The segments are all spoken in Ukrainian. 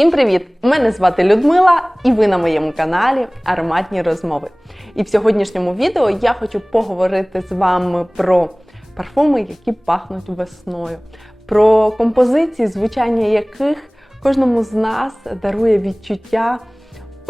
Всім привіт! Мене звати Людмила, і ви на моєму каналі Ароматні розмови. І в сьогоднішньому відео я хочу поговорити з вами про парфуми, які пахнуть весною, про композиції, звучання яких кожному з нас дарує відчуття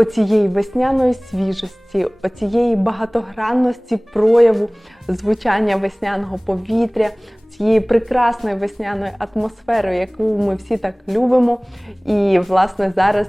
оцієї весняної свіжості, оцієї багатогранності прояву звучання весняного повітря, цієї прекрасної весняної атмосфери, яку ми всі так любимо. І, власне, зараз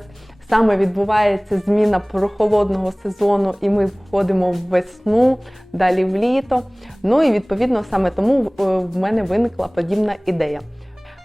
саме відбувається зміна прохолодного сезону, і ми входимо в весну, далі в літо. Ну і відповідно саме тому е, в мене виникла подібна ідея.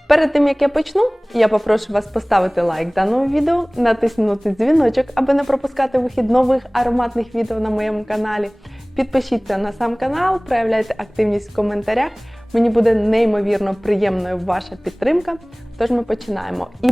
Перед тим як я почну, я попрошу вас поставити лайк даному відео, натиснути дзвіночок, аби не пропускати вихід нових ароматних відео на моєму каналі. Підпишіться на сам канал, проявляйте активність в коментарях. Мені буде неймовірно приємною ваша підтримка. Тож ми починаємо. І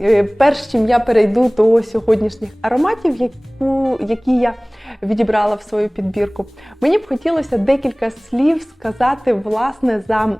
е, перш чим я перейду до сьогоднішніх ароматів, які я відібрала в свою підбірку, мені б хотілося декілька слів сказати власне за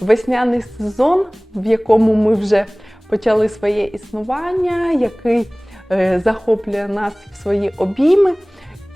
весняний сезон, в якому ми вже почали своє існування, який е, захоплює нас в свої обійми.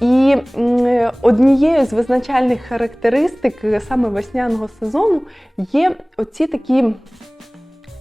І однією з визначальних характеристик е, саме весняного сезону є оці такі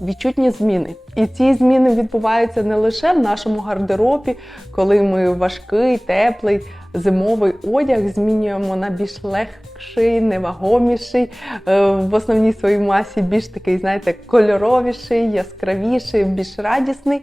відчутні зміни. І ці зміни відбуваються не лише в нашому гардеробі, коли ми важкий, теплий, зимовий одяг змінюємо на більш легший, невагоміший, е, в основній своїй масі більш такий, знаєте, кольоровіший, яскравіший, більш радісний.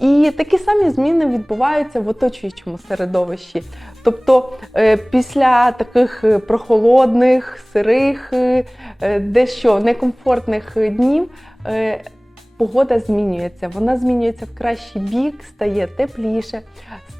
І такі самі зміни відбуваються в оточуючому середовищі. Тобто е, після таких прохолодних, сирих, е, дещо некомфортних днів погода змінюється. Вона змінюється в кращий бік, стає тепліше,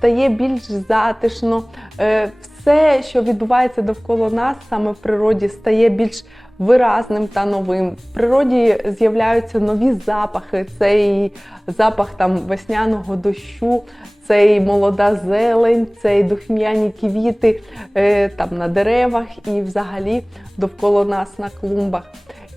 стає більш затишно. Е, все, що відбувається довкола нас, саме в природі, стає більш виразним та новим. В природі з'являються нові запахи. Цей запах там весняного дощу, цей молода зелень, цей духм'яні квіти е, там на деревах і взагалі довкола нас на клумбах.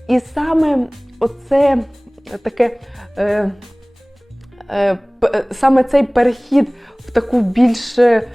І саме оце таке. Е, е, Саме цей перехід в таку більш е,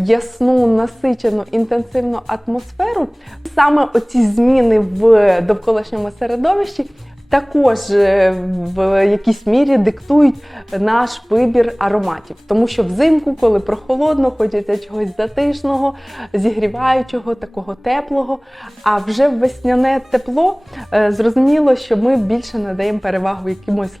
ясну, насичену, інтенсивну атмосферу, саме оці зміни в довколишньому середовищі також е, в якійсь мірі диктують наш вибір ароматів. Тому що взимку, коли прохолодно, хочеться чогось затишного, зігріваючого, такого теплого. А вже весняне тепло е, зрозуміло, що ми більше надаємо перевагу якимось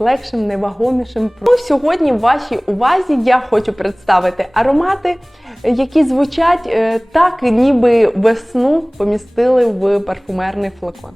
легшим, невагомішим. Ну, Сьогодні в вашій увазі я хочу представити аромати, які звучать е, так, ніби весну помістили в парфумерний флакон.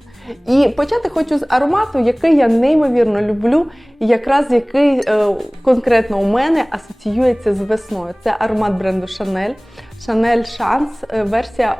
І почати хочу з аромату, який я неймовірно люблю, якраз який е, конкретно у мене асоціюється з весною. Це аромат бренду Шанель. Шанель Шанс, версія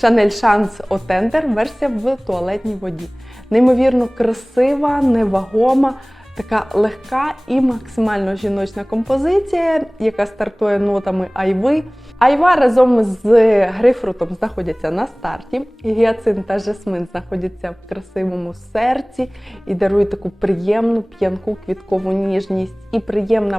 Шанель Шанс Отендер, версія в туалетній воді. Неймовірно красива, невагома така легка і максимально жіночна композиція, яка стартує нотами айви. Айва разом з грейпфрутом знаходяться на старті. Гіацин та жасмин знаходяться в красивому серці і дарують таку приємну п'янку квіткову ніжність. І приємна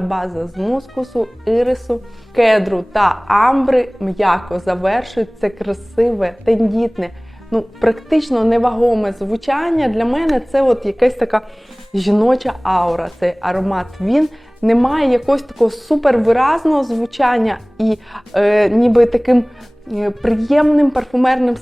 база з мускусу, ірису, кедру та амбри м'яко завершують це красиве, тендітне ну, практично невагоме звучання. Для мене це от якась така жіноча аура, цей аромат. Він не має якогось такого супервиразного звучання і е, ніби таким приємним парфумерним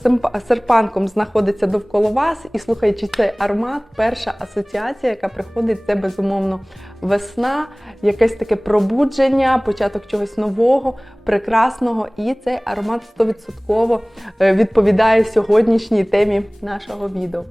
серпанком знаходиться довкола вас. І слухаючи цей аромат, перша асоціація, яка приходить, це безумовно весна, якесь таке пробудження, початок чогось нового, прекрасного. І цей аромат 100% е, відповідає сьогоднішній темі нашого відео.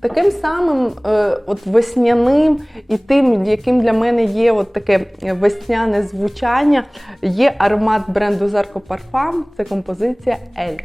Таким самим е, от весняним і тим, яким для мене є от таке весняне звучання, є аромат бренду Zarco Parfum, це композиція Ель.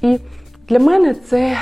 І для мене це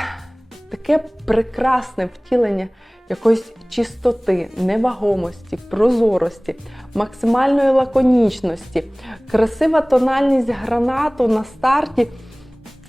таке прекрасне втілення якоїсь чистоти, невагомості, прозорості, максимальної лаконічності, красива тональність гранату на старті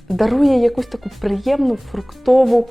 дарує якусь таку приємну фруктову.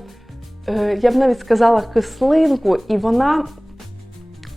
Е, я б навіть сказала кислинку, і вона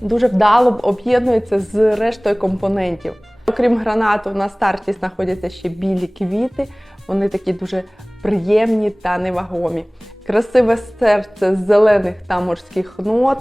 дуже вдало об'єднується з рештою компонентів. Окрім гранату, на старті знаходяться ще білі квіти. Вони такі дуже приємні та невагомі. Красиве серце з зелених та морських нот,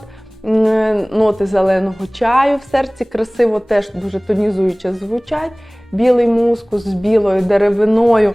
ноти зеленого чаю в серці красиво теж дуже тонізуюче звучать. Білий мускус з білою деревиною.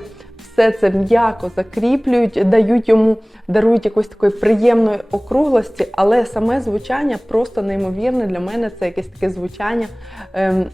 Все це м'яко закріплюють, дають йому, дарують якоїсь такої приємної округлості, але саме звучання просто неймовірне. Для мене це якесь таке звучання ем,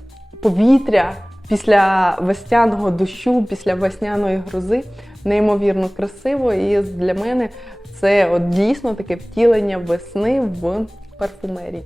повітря після весняного дощу, після весняної грози. Неймовірно красиво. І для мене це от дійсно таке втілення весни в парфумерії.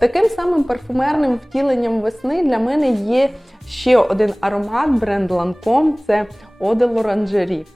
Таким самим парфумерним втіленням весни для мене є ще один аромат бренд Lancome – це de l'Orangerie.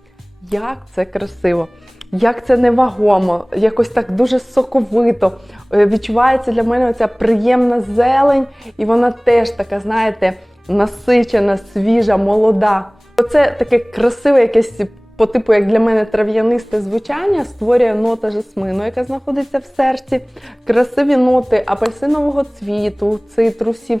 Як це красиво! Як це невагомо, якось так дуже соковито. Е, Відчувається для мене оця приємна зелень, і вона теж така, знаєте, насичена, свіжа, молода. Оце таке красиве якесь по типу, як для мене трав'янисте звучання, створює нота жасмину, яка знаходиться в серці, красиві ноти апельсинового цвіту, цитрусів,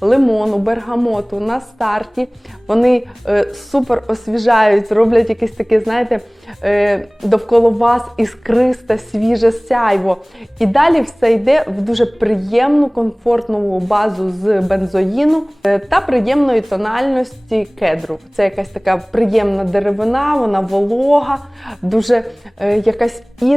лимону, бергамоту на старті. Вони е, супер освіжають, роблять якесь таке, знаєте, е, довкола вас іскристе, свіже сяйво. І далі все йде в дуже приємну, комфортну базу з бензоїну е, та приємної тональності кедру. Це якась така приємна деревина, вона волога, дуже е, якась і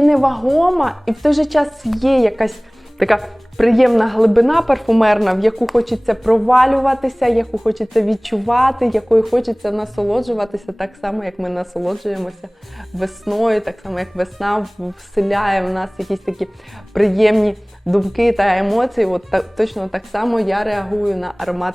невагома, і в той же час є якась така приємна глибина парфумерна, в яку хочеться провалюватися, яку хочеться відчувати, якою хочеться насолоджуватися, так само, як ми насолоджуємося весною, так само, як весна вселяє в нас якісь такі приємні думки та емоції. От так, точно так само я реагую на аромат.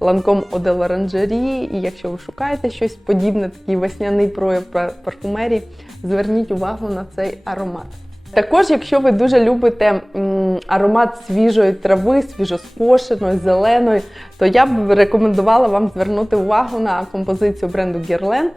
Ланком Оде Лоранжері, і якщо ви шукаєте щось подібне, такий весняний прояв парфумерії, зверніть увагу на цей аромат. Також, якщо ви дуже любите м, аромат свіжої трави, свіжоскошеної, зеленої, то я б рекомендувала вам звернути увагу на композицію бренду Guerlain.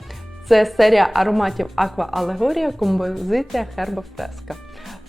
Це серія ароматів Aqua Allegoria, композиція Herba Fresca.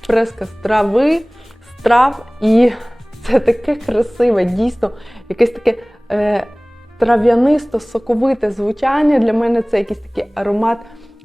Фреска з трави, з трав, і це таке красиве, дійсно, якесь таке трав'янисто, соковите звучання. Для мене це якийсь такий аромат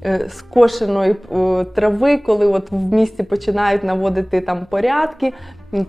е, скошеної е, трави, коли от в місті починають наводити там порядки,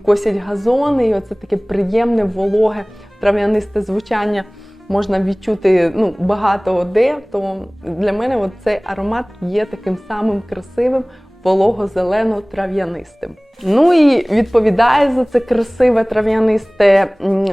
косять газони, і оце таке приємне, вологе, трав'янисте звучання. Можна відчути ну, багато де, то для мене от цей аромат є таким самим красивим, волого-зелено-трав'янистим. Ну і відповідає за це красиве трав'янисте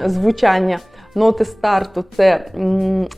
звучання. Ноти старту це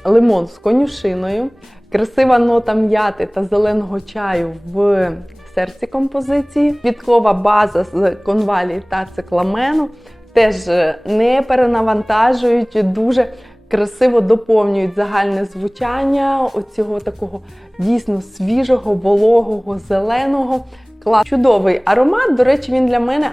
лимон з конюшиною, красива нота м'яти та зеленого чаю в серці композиції, квіткова база з конвалії та цикламену. Теж е, не перенавантажують, дуже красиво доповнюють загальне звучання оцього такого дійсно свіжого, вологого, зеленого. Клас. Чудовий аромат. До речі, він для мене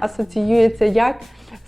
асоціюється як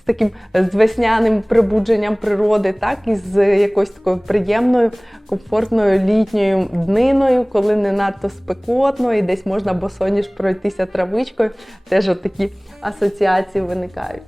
з таким з весняним прибудженням природи, так і з якоюсь такою приємною, комфортною літньою дниною, коли не надто спекотно і десь можна босоніж пройтися травичкою. Теж от такі асоціації виникають.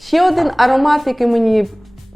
Ще один аромат, який мені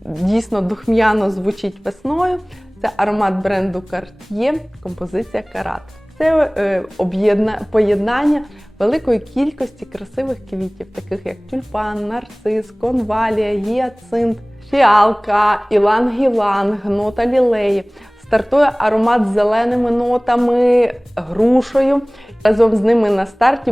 дійсно духм'яно звучить весною, це аромат бренду Cartier, композиція Карат. Це е, об'єдна- поєднання великої кількості красивих квітів, таких як тюльпан, нарцис, конвалія, гіацинт, фіалка, іланг-іланг, нота лілеї. Стартує аромат з зеленими нотами, грушею. Разом з ними на старті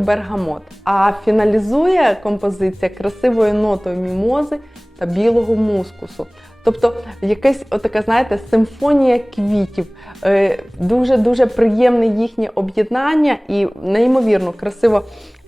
бергамот. А фіналізує композиція красивою нотою мімози та білого мускусу. Тобто якась отака, знаєте, симфонія квітів. Е, Дуже-дуже приємне їхнє об'єднання і неймовірно красиво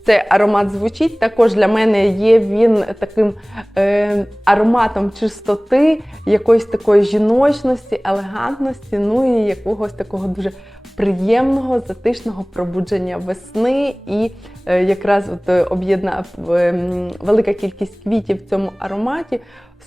цей аромат звучить. Також для мене є він таким е, ароматом чистоти, якоїсь такої жіночності, елегантності, ну і якогось такого дуже приємного, затишного пробудження весни. І е, якраз от е, об'єдна е, велика кількість квітів в цьому ароматі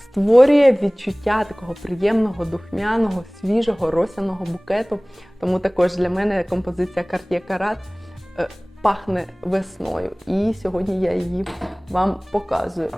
створює відчуття такого приємного, духмяного, свіжого, росяного букету. Тому також для мене композиція Cartier Carat е, пахне весною. І сьогодні я її вам показую.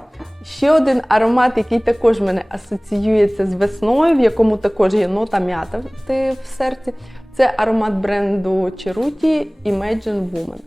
Ще один аромат, який також мене асоціюється з весною, в якому також є нота м'ята в серці. Це аромат бренду Cheruti Imagine Woman.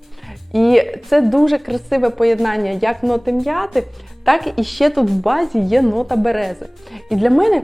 І це дуже красиве поєднання як ноти м'яти, так і ще тут в базі є нота берези. І для мене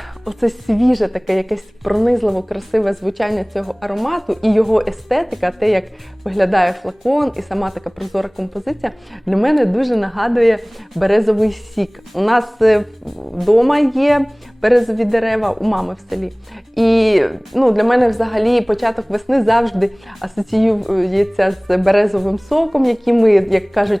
оце свіже, таке якесь пронизливо красиве звучання цього аромату і його естетика, те, як виглядає флакон, і сама така прозора композиція, для мене дуже нагадує березовий сік. У нас е, вдома є березові дерева у мами в селі. І ну, для мене взагалі початок весни завжди асоціюється з березовим соком, який ми, як кажуть,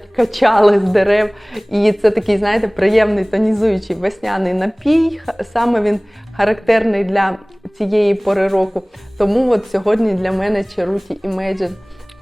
качали з дерев. І це такий, знаєте, приємний тонізуючий весняний напій. Саме він характерний для цієї пори року. Тому от сьогодні для мене Cheruti Imagine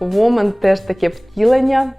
Woman теж таке втілення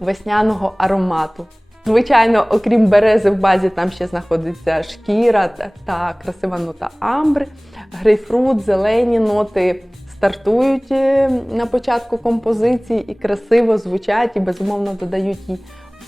весняного аромату. Звичайно, окрім берези в базі, там ще знаходиться шкіра та, красива нота амбри, грейпфрут, зелені ноти стартують е, на початку композиції і красиво звучать, і безумовно додають їй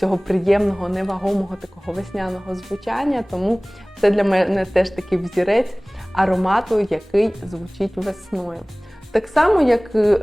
цього приємного, невагомого такого весняного звучання. Тому це для мене теж такий взірець аромату, який звучить весною. Так само, як е,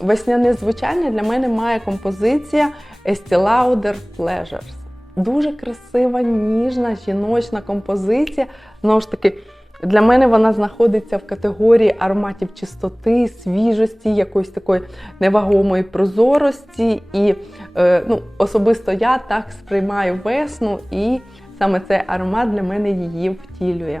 весняне звучання, для мене має композиція Estee Lauder Pleasures. Дуже красива, ніжна, жіночна композиція. Знову ж таки, для мене вона знаходиться в категорії ароматів чистоти, свіжості, якоїсь такої невагомої прозорості. І е, ну, особисто я так сприймаю весну, і саме цей аромат для мене її втілює.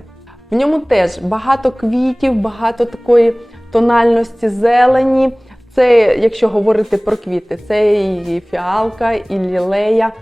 В ньому теж багато квітів, багато такої тональності зелені. Це, якщо говорити про квіти, це і фіалка, і лілея,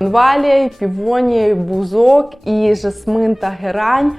і півонія, і бузок, і жасмин та герань.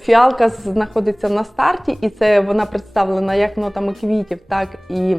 Фіалка знаходиться на старті, і це вона представлена як нотами квітів, так і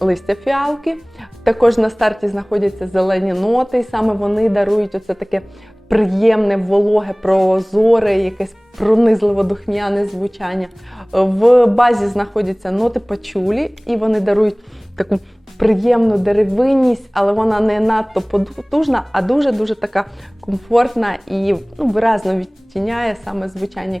листя фіалки. Також на старті знаходяться зелені ноти, і саме вони дарують оце таке приємне, вологе, прозоре, якесь пронизливо духмяне звучання. В базі знаходяться ноти пачулі, і вони дарують таку приємну деревинність, але вона не надто потужна, а дуже-дуже така комфортна і ну, виразно відтіняє саме звучання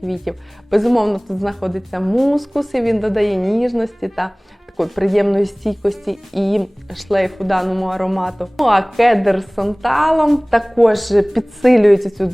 квітів. Безумовно, тут знаходиться мускус, і він додає ніжності та такої приємної стійкості і шлейфу даному аромату. Ну а кедр з санталом також підсилюється цю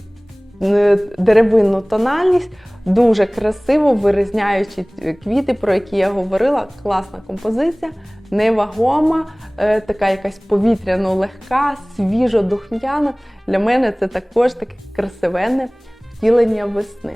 е, деревинну тональність. Дуже красиво вирізняючи квіти, про які я говорила. Класна композиція, невагома, е, така якась повітряно легка, свіжо духмяна. Для мене це також таке красивенне втілення весни.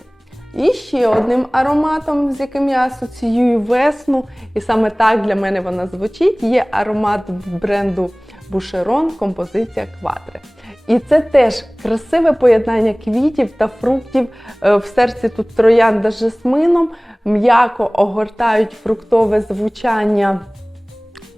І ще одним ароматом, з яким я асоціюю весну, і саме так для мене вона звучить, є аромат бренду Boucheron композиція Кватри. І це теж красиве поєднання квітів та фруктів. Е, в серці тут троянда з жасмином, м'яко огортають фруктове звучання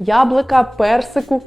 яблука, персику.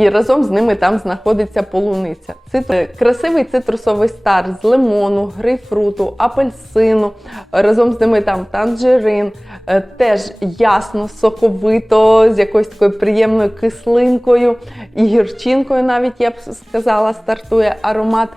І разом з ними там знаходиться полуниця. Цитр... Красивий цитрусовий стар з лимону, грейпфруту, апельсину. Разом з ними там танжерин, е, теж ясно, соковито, з якоюсь такою приємною кислинкою і гірчинкою, навіть я б сказала, стартує аромат.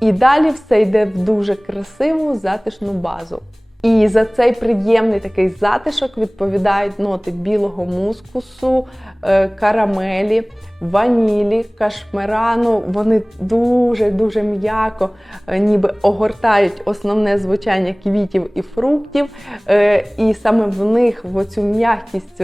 І далі все йде в дуже красиву затишну базу. І за цей приємний такий затишок відповідають ноти білого мускусу, е, карамелі, ванілі, кашмерану. Вони дуже-дуже м'яко, е, ніби огортають основне звучання квітів і фруктів. Е, і саме в них в оцю м'якість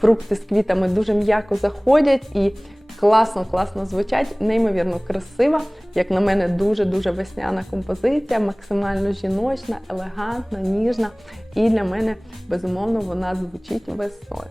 фрукти з квітами дуже м'яко заходять. і Класно, класно звучать, неймовірно красива. Як на мене, дуже-дуже весняна композиція, максимально жіночна, елегантна, ніжна. І для мене, безумовно, вона звучить весною.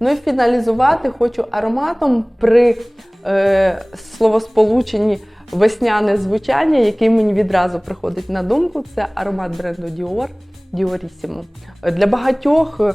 Ну і фіналізувати хочу ароматом при е, словосполученні весняне звучання, який мені відразу приходить на думку. Це аромат бренду Dior Diorissimo. Для багатьох е,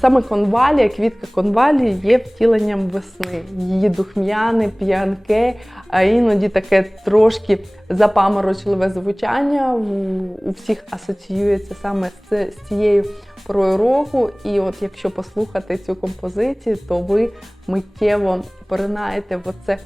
саме конвалія, квітка конвалії є втіленням весни. Її духмяне, п'янке, а іноді таке трошки запаморочливе звучання у- всіх асоціюється саме з, цією порою року. І от якщо послухати цю композицію, то ви миттєво поринаєте в оце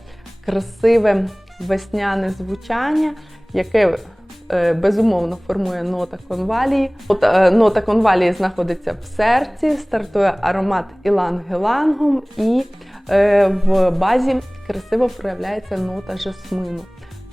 красиве весняне звучання, яке е, безумовно формує нота конвалії. От е, нота конвалії знаходиться в серці, стартує аромат іланг-гелангом і е, в базі красиво проявляється нота жасмину.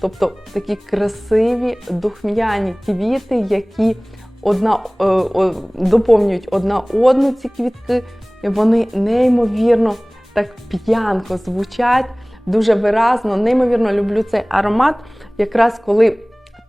Тобто такі красиві духм'яні квіти, які одна, е, доповнюють одна одну ці квітки. Вони неймовірно так п'янко звучать, дуже виразно. Неймовірно люблю цей аромат, якраз коли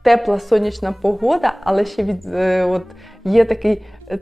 тепла сонячна погода, але ще від, е, от, є такий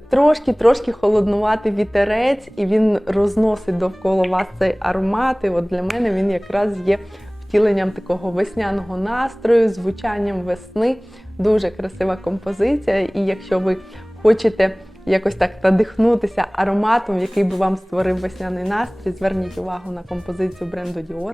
трошки-трошки холоднуватий вітерець, і він розносить довкола вас цей аромат. І от для мене він якраз є втіленням такого весняного настрою, звучанням весни. Дуже красива композиція. І якщо ви хочете якось так надихнутися ароматом, який би вам створив весняний настрій, зверніть увагу на композицію бренду Dior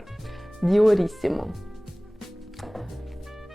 Diorissimo.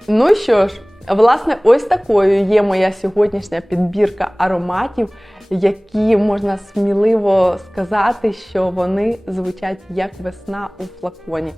Ну що ж, власне, ось такою є моя сьогоднішня підбірка ароматів, які можна сміливо сказати, що вони звучать як весна у флаконі.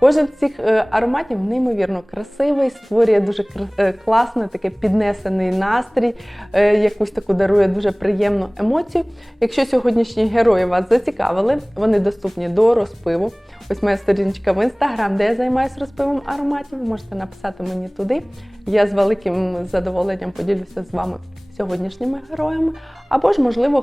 Кожен з цих е, ароматів неймовірно красивий, створює дуже е, класний, такий піднесений настрій, е, якусь таку дарує дуже приємну емоцію. Якщо сьогоднішні герої вас зацікавили, вони доступні до розпиву. Ось моя сторіночка в інстаграм, де я займаюся розпивом ароматів. Ви можете написати мені туди. Я з великим задоволенням поділюся з вами сьогоднішніми героями. Або ж, можливо,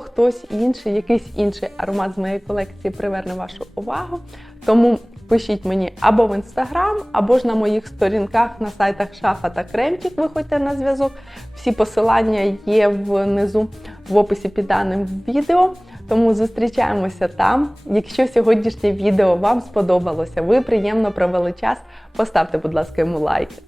хтось інший, якийсь інший аромат з моєї колекції приверне вашу увагу. Тому пишіть мені або в інстаграм, або ж на моїх сторінках на сайтах Шафа та Кремчик. Виходьте на зв'язок. Всі посилання є внизу в описі під даним відео. Тому зустрічаємося там. Якщо сьогоднішнє відео вам сподобалося, ви приємно провели час, поставте, будь ласка, йому лайк,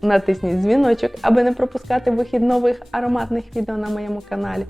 натисніть дзвіночок, аби не пропускати вихід нових ароматних відео на моєму каналі.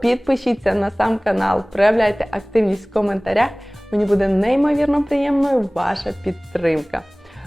Підпишіться на сам канал, проявляйте активність в коментарях. Мені буде неймовірно приємною ваша підтримка.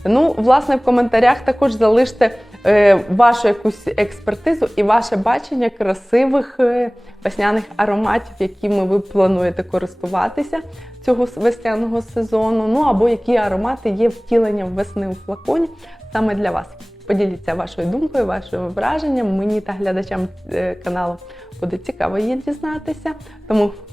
Ну, власне, в коментарях також залиште е, вашу якусь експертизу і ваше бачення красивих е, весняних ароматів, якими ви плануєте користуватися цього весняного сезону. Ну або які аромати є втіленням весни у флаконі саме для вас. Поділіться вашою думкою, вашими враженням. Мені та глядачам е, каналу буде цікаво її дізнатися. Тому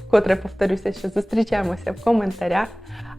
вкотре повторюся, що зустрічаємося в коментарях.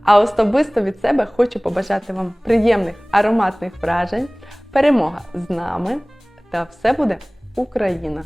А особисто від себе хочу побажати вам приємних ароматних вражень, перемога з нами та все буде Україна!